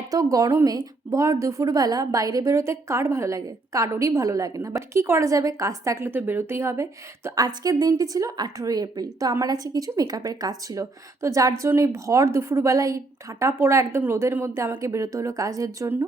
এত গরমে ভর দুপুরবেলা বাইরে বেরোতে কার ভালো লাগে? কারোরই ভালো লাগে না। বাট কী করা যাবে? কাজ থাকলে তো বেরোতেই হবে। তো আজকের দিনটি ছিল আঠেরোই এপ্রিল। তো আমার আছে কিছু মেকআপের কাজ ছিল। তো যার জন্য এই ভর দুপুরবেলা এই ঠাটা পোড়া একদম রোদের মধ্যে আমাকে বেরোতে হলো কাজের জন্য।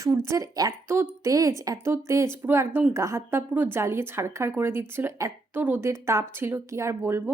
সূর্যের এত তেজ এত তেজ, পুরো একদম গা হাত পা পুরো জ্বালিয়ে ছাড়খাড় করে দিচ্ছিল। এত রোদের তাপ ছিল, কি আর বলব?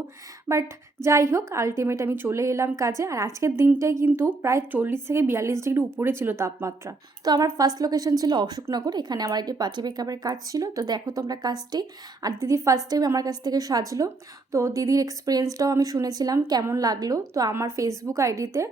বাট যাই হোক আলটিমেট আমি চলে এলাম কাজে। আর আজকের দিনটাই কিন্তু প্রায় চল্লিশ থেকে বিয়াল্লিশ ডিগ্রি উপরে ছিল তাপমাত্রা। তো আমার ফার্স্ট লোকেশন ছিল অশোকনগর, এখানে আমার একটি পার্টি মেকআপের কাজ ছিল। তো দেখো তোমরা কাজটি। আর দিদি ফার্স্ট টাইম আমার কাছ থেকে সাজলো। তো দিদির এক্সপিরিয়েন্সটাও আমি শুনেছিলাম, কেমন লাগল? তো আমার ফেসবুক আইডিতে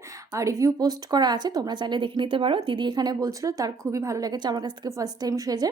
রিভিউ পোস্ট করা আছে, তোমরা চাইলে দেখে নিতে পারো। দিদি এখানে বলছিল, তার খুবই ভালো লেগেছে, আমার কাছ থেকে ফার্স্ট টাইম সেজে।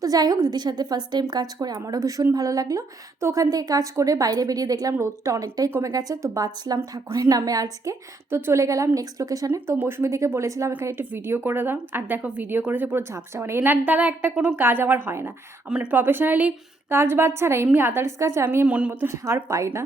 তো যাই হোক, দিদির সাথে ফার্স্ট টাইম কাজ করে আমারও ভীষণ ভালো লাগল। তো ওখান থেকে কাজ করে বাইরে বেরিয়ে দেখলাম রোদটা অনেকটাই কমে গেছে, তো বাঁচলাম ঠাকুরের নামে আজকে। তো চলে গেলাম নেক্সট লোকেশানে তো মৌসুমি দিকে বলেছিলাম, এখানে একটু ভিডিও করে দাও। আর দেখো ভিডিও করেছে পুরো ঝাপসা। মানে এনার দ্বারা একটা কোনো কাজ আমার হয় না। মানে প্রফেশনালি কাজ বাদ ছাড়া এমনি আদার্স কাজ আমি মন মতো আর পাই না।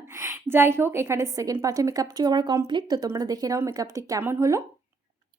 যাই হোক, এখানে সেকেন্ড পার্টে মেকআপটিও আমার কমপ্লিট তো তোমরা দেখে নাও মেকআপটি কেমন হলো।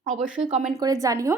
অবশ্যই কমেন্ট করে জানিও।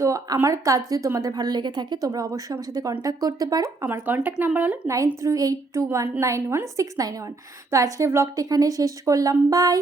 তো আমার কাজ যদি তোমাদের ভালো লেগে থাকে, তোমরা অবশ্যই আমার সাথে কন্ট্যাক্ট করতে পারো। আমার কন্ট্যাক্ট নাম্বার হলো nine three eight two one nine one six nine one তো আজকে ব্লগটি এখানে শেষ করলাম। বাই